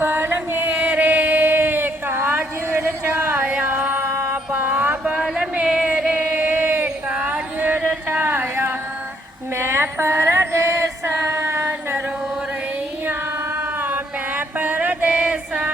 ਬਾਬਲ ਮੇਰੇ ਕਾਜ ਰਚਾਇਆ ਬਾਬਲ ਮੇਰੇ ਕਾਜ ਰਚਾਇਆ ਮੈਂ ਪਰਦੇਸਾਂ ਰੋ ਰਹੀਆਂ, ਮੈਂ ਪਰਦੇਸਾਂ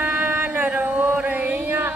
ਰੋ ਰਹੀਆਂ।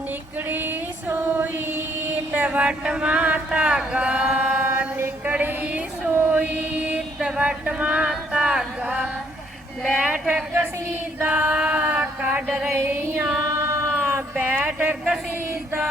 ਨਿਕੜੀ ਸੋਈ ਤੇ ਵਟ ਮਾਤਾ ਗਾ। ਨਿਕੜੀ ਸੋਈ ਤੇ ਵਟ ਮਾਤਾ ਗਾ। ਬੈਠ ਕਸੀਦਾ ਕੱਢ ਰਹੀਆਂ ਬੈਠ ਕਸੀਦਾ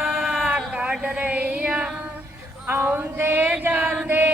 ਕੱਢ ਰਹੀਆਂ। ਆਉਂਦੇ ਜਾਂਦੇ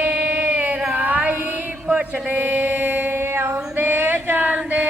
ਰਾਈ ਪੁੱਛਦੇ ਆਉਂਦੇ ਜਾਂਦੇ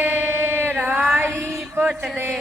ਰਾਈ ਪੁੱਛਦੇ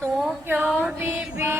ਤੂੰ ਕਿਉਂ ਬੀਬੀ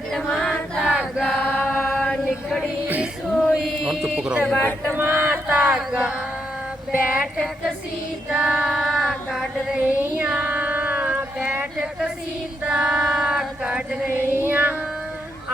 ਸੂਈ ਤੇ ਵਟਵਾ ਧਾਗਾ ਨਿਕੜੀ ਸੂਈ ਹੁਣ ਚੁੱਪ ਕਰਾਓ ਤੇ ਮੁੰਡੇ। ਵਟਵਾ ਧਾਗਾ ਬੈਠ ਕਸੀਦਾ ਕੱਢ ਰਹੀਆਂ ਬੈਠ ਕਸੀਦਾ ਕੱਢ ਰਹੀਆਂ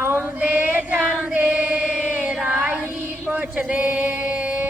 ਆਉਂਦੇ ਜਾਂਦੇ ਰਾਹੀ ਪੁੱਛਦੇ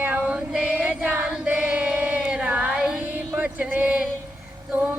ਆਉਂਦੇ ਜਾਂਦੇ ਰਾਹੀ ਪੁੱਛਦੇ ਤੂੰ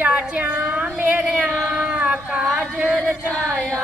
ਚਾਚਿਆਂ ਮੇਰਿਆਂ ਕਾਜ ਰਚਾਇਆ,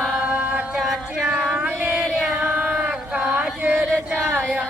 ਚਾਚਿਆਂ ਮੇਰਿਆਂ ਕਾਜ ਰਚਾਇਆ।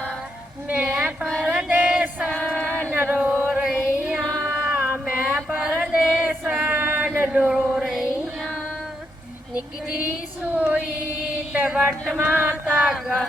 ਮੈਂ ਪਰਦੇਸਨ ਰੋ ਰਹੀ ਆਂ ਮੈਂ ਪਰਦੇਸਨ ਰੋ ਰਹੀ ਆਂ ਨਿਕੜੀ ਸੋਈ ਤੇ ਵਟਵਾ ਧਾਗਾ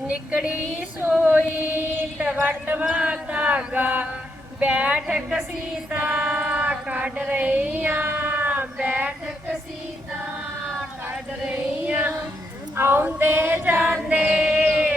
ਨਿਕੜੀ ਸੋਈ ਤੇ ਵਟਵਾ ਧਾਗਾ ਬੈਠ ਕਸੀਦਾ ਕੱਢ ਰਹੀਆਂ, ਬੈਠ ਕਸੀਦਾ ਕੱਢ ਰਹੀਆਂ। ਆਉਂਦੇ ਜਾਂਦੇ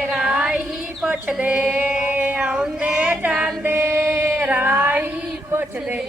ਰਾਹੀ ਪੁੱਛਦੇ ਆਉਂਦੇ ਜਾਂਦੇ ਰਾਹੀ ਪੁੱਛਦੇ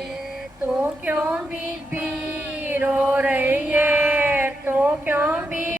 ਤੂੰ ਕਿਉਂ ਬੀਬੀ ਰੋ